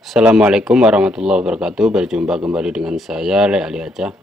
Assalamualaikum warahmatullahi wabarakatuh. Berjumpa kembali dengan saya Le Ali Aja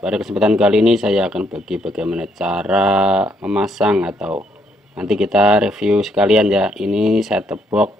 pada kesempatan kali ini saya akan bagi bagaimana cara memasang atau nanti kita review sekalian ya. Ini saya tebok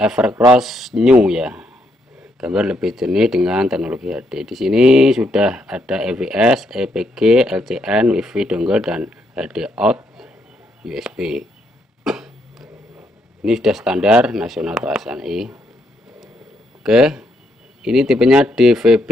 Evercross New ya. Gambar lebih jernih dengan teknologi HD di sini sudah ada EVS, EPG, LCN, WiFi dongle dan HD out USB ini sudah standar nasional atau ASNI oke ini tipenya DVB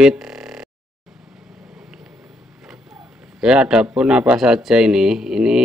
Oke, adapun apa saja ini? Ini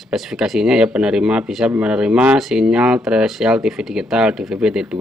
spesifikasinya ya penerima bisa menerima sinyal terrestrial TV digital DVB T2.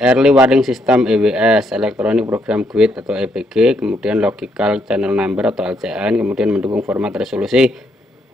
Early warning system EWS, electronic program grid atau EPG, kemudian logical channel number atau LCN, kemudian mendukung format resolusi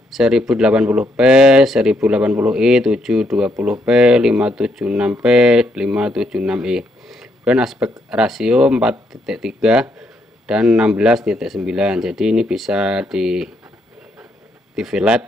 1080p, 1080i, 720p, 576p, 576i. Kemudian aspek rasio 4.3 dan 16.9 jadi ini bisa di TV LED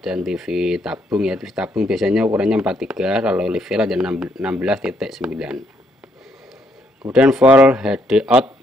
dan TV tabung ya. TV tabung biasanya ukurannya 43 kalau live LED dan 16.9 kemudian full HD out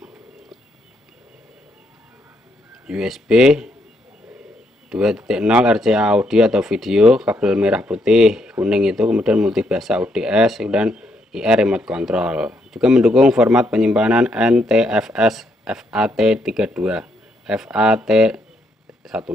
USB 2.0 RCA audio atau video kabel merah putih kuning itu kemudian multi bahasa ODS kemudian IR remote control. Juga mendukung format penyimpanan NTFS FAT32 FAT16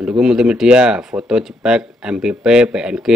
mendukung multimedia foto JPEG MPP PNG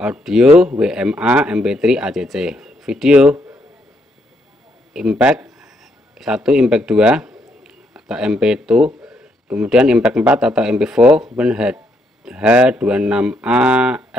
audio WMA MP3 ACC video impact 1 impact 2 atau MP2 kemudian impact 4 atau MP4 kemudian H26A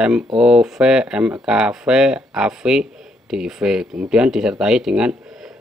MOV MKV AV DV kemudian disertai dengan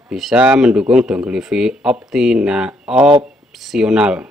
bisa mendukung dongle wifi optina opsional.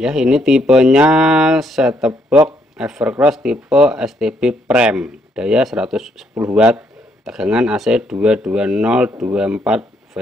Ya ini tipenya setup box Evercross tipe STB Prime daya 110 watt tegangan AC 22024V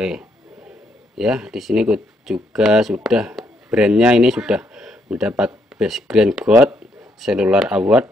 ya di sini juga sudah brandnya ini sudah mendapat base grand gold cellular award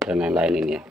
dan lain-lain ini ya.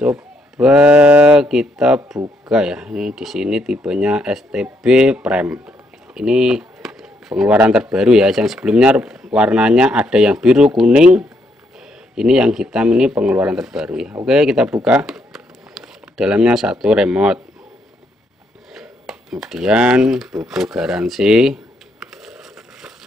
Coba coba kita buka ya. Ini di sini tipenya STB Prime ini pengeluaran terbaru ya. Yang sebelumnya warnanya ada yang biru kuning. Ini yang hitam ini pengeluaran terbaru ya. Oke kita buka. Dalamnya satu remote. Kemudian buku garansi.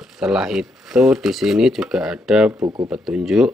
Setelah itu di sini juga ada buku petunjuk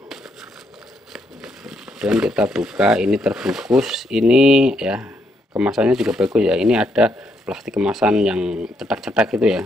dan kita buka ini terbungkus ini ya kemasannya juga bagus ya. Ini ada plastik kemasan yang cetak-cetak itu ya.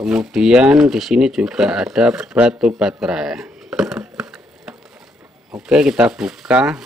Kemudian di sini juga ada batu baterai. Oke kita buka.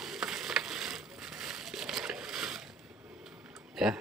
Ya.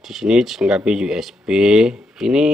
Di sini dilengkapi USB ini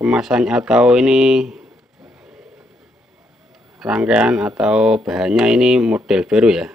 kemasannya atau ini rangkaian atau bahannya ini model baru ya.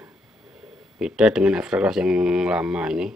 Beda dengan Evercross yang lama ini.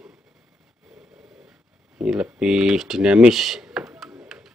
Ini lebih dinamis.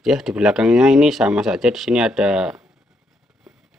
Ya di belakangnya ini sama saja. Di sini ada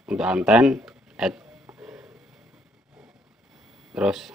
untuk anten add, terus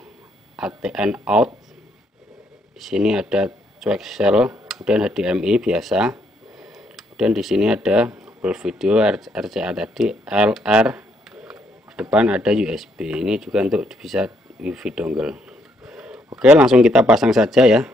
ATN out. Di sini ada cuek cell kemudian HDMI biasa dan di sini ada full video RCA tadi LR depan ada USB ini juga untuk bisa wifi dongle. Oke langsung kita pasang saja ya.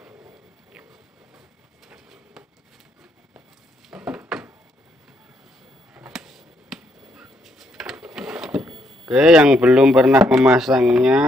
Oke yang belum pernah memasangnya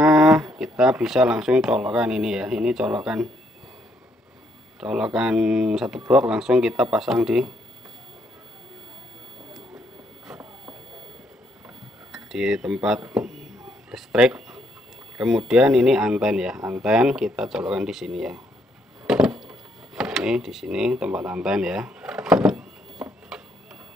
kita bisa langsung colokan ini ya. Ini colokan colokan satu blok langsung kita pasang di di tempat listrik. Kemudian ini anten ya. Anten kita colokkan di sini ya. Ini di sini tempat anten ya.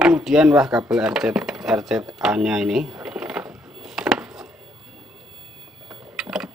Kemudian wah kabel RC RCA nya ini.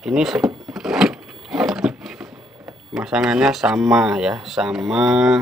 Ini masangannya sama ya sama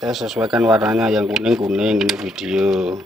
kita sesuaikan warnanya yang kuning-kuning ini video.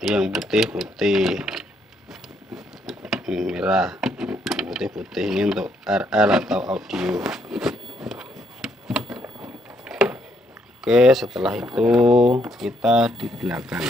Yang putih-putih. Hmm, merah. Putih-putih ini untuk RL atau audio. Oke setelah itu kita di belakang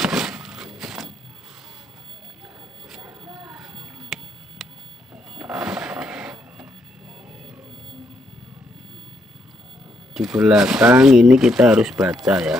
di belakang ini kita harus baca ya.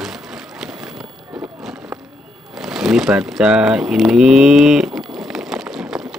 Ini baca ini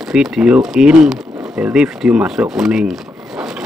video in jadi video masuk kuning.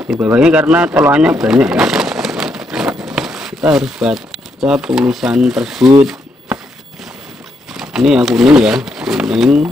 Di bawahnya karena colokannya banyak ya. Kita harus baca tulisan tersebut. Ini yang kuning ya kuning.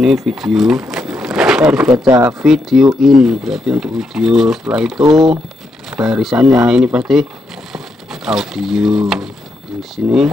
Ini video. Kita harus baca video in berarti untuk video setelah itu barisannya. Ini pasti audio di sini.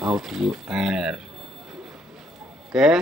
Audio R. Oke.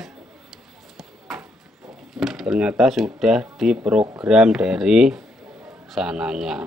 Ternyata sudah diprogram dari sananya.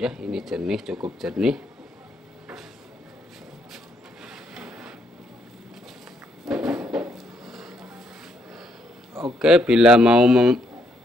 Ya ini jernih cukup jernih. Oke, bila mau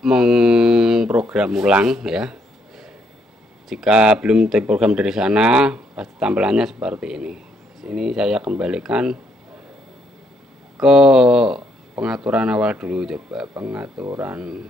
mengprogram ulang ya. Jika belum terprogram dari sana pasti tampilannya seperti ini. Sini saya kembalikan ke pengaturan awal dulu coba. Pengaturan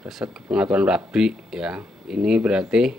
reset ke pengaturan pabrik ya. Ini berarti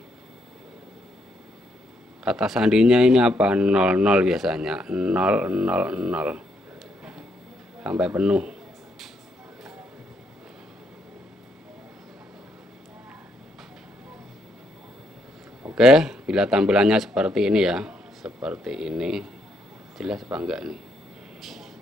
kata sandinya ini apa? 00 biasanya. 000 sampai penuh. Oke bila tampilannya seperti ini ya. Seperti ini. Jelas apa enggak nih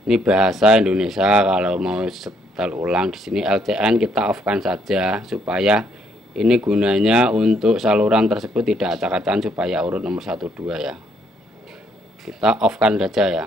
ini bahasa Indonesia kalau mau setel ulang di sini LCN kita off kan saja supaya ini gunanya untuk saluran tersebut tidak acak-acakan supaya urut nomor 12 ya. Kita off kan saja ya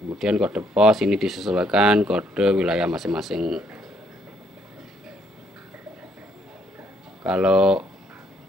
kemudian kode pos ini disesuaikan kode wilayah masing-masing. Kalau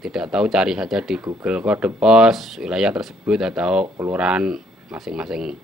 tidak tahu cari saja di Google kode pos wilayah tersebut atau kelurahan masing-masing.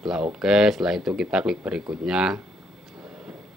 Setelah oke setelah itu kita klik berikutnya.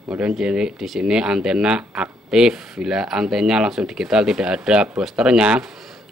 Kemudian di sini antena aktif. Bila antenanya langsung digital tidak ada boosternya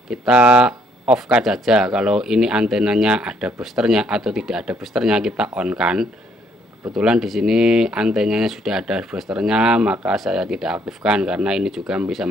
kita off kan saja. Kalau ini antenanya ada boosternya atau tidak ada boosternya kita on kan. Kebetulan di sini antenanya sudah ada boosternya maka saya tidak aktifkan karena ini juga bisa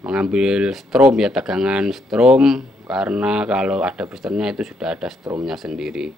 mengambil strom ya tegangan strom karena kalau ada boosternya itu sudah ada stromnya sendiri.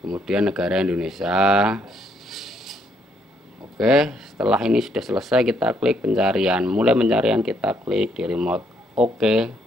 Kemudian negara Indonesia. Oke setelah ini sudah selesai kita klik pencarian. Mulai pencarian kita klik di remote. Oke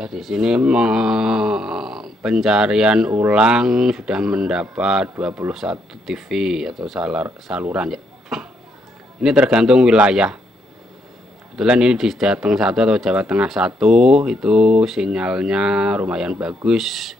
ya di sini pencarian ulang sudah mendapat 21 TV atau salar, saluran ya. Ini tergantung wilayah. Kebetulan ini di Jateng satu atau Jawa Tengah satu itu sinyalnya lumayan bagus.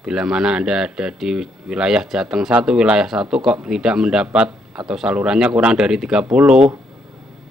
Bila mana anda ada di wilayah Jateng satu wilayah satu kok tidak mendapat atau salurannya kurang dari 30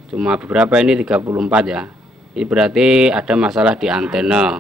cuma beberapa ini 34 ya ini berarti ada masalah di antena.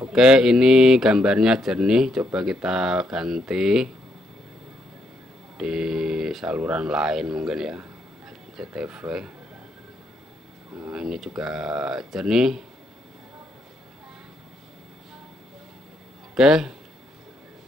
Oke, ini gambarnya jernih. Coba kita ganti di saluran lain mungkin ya. CTV. Nah, ini juga jernih. Oke.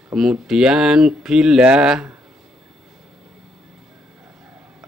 Kemudian bila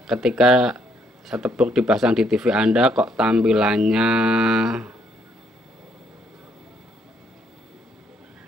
ketika setebok dipasang di TV Anda kok tampilannya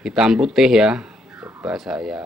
hitam putih ya? Coba saya.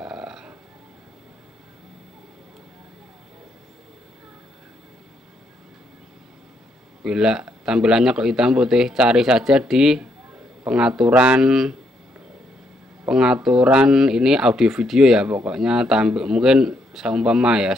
Bila tampilannya kok hitam putih cari saja di pengaturan pengaturan ini audio video ya pokoknya tampil mungkin seumpama ya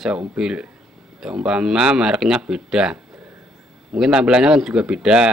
seumpil seumpama mereknya beda. Mungkin tampilannya kan juga beda.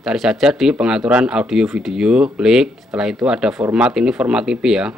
Cari saja di pengaturan audio video klik. Setelah itu ada format ini format TV ya.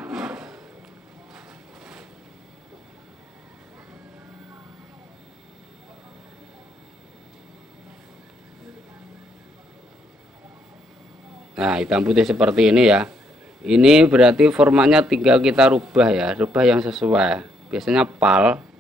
Nah hitam putih seperti ini ya. Ini berarti formatnya tinggal kita rubah ya rubah yang sesuai. Biasanya PAL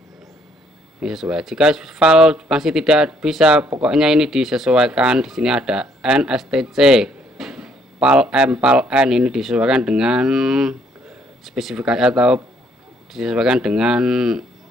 ini sesuai. Jika file masih tidak bisa pokoknya ini disesuaikan. Di sini ada NSTC PAL M PAL N. Ini disesuaikan dengan spesifikasi atau disesuaikan dengan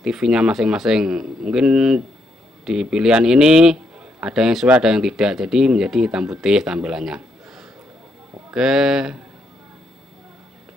TV nya masing-masing. Mungkin di pilihan ini ada yang sesuai ada yang tidak. Jadi menjadi hitam putih tampilannya. Oke.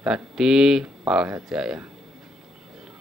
Tadi PAL saja ya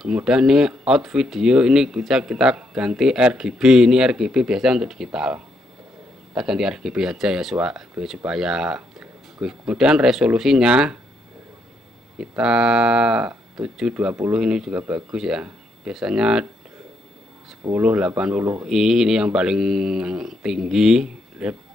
kemudian ini out video ini bisa kita ganti RGB ini RGB biasa untuk digital. Kita ganti RGB aja ya supaya kemudian resolusinya kita 720 ini juga bagus ya. Biasanya 1080i ini yang paling tinggi.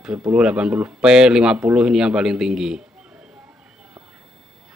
1080p 50 ini yang paling tinggi.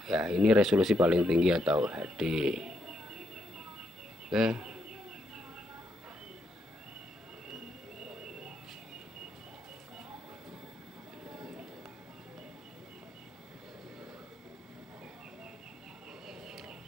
Ya ini resolusi paling tinggi atau HD Oke.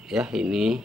Ya, ini.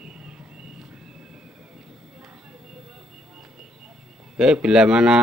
Oke, bila mana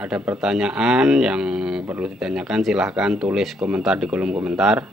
ada pertanyaan yang perlu ditanyakan silahkan tulis komentar di kolom komentar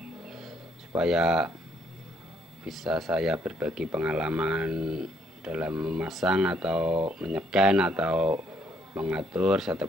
supaya bisa saya berbagi pengalaman dalam memasang atau menyekan atau mengatur satu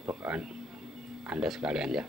anda sekalian ya.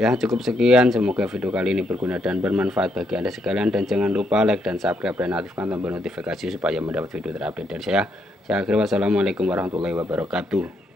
Ya cukup sekian. Semoga video kali ini berguna dan bermanfaat bagi anda sekalian. Dan jangan lupa like dan subscribe dan aktifkan tombol notifikasi supaya mendapat video terupdate dari saya. Saya akhiri. Wassalamualaikum warahmatullahi wabarakatuh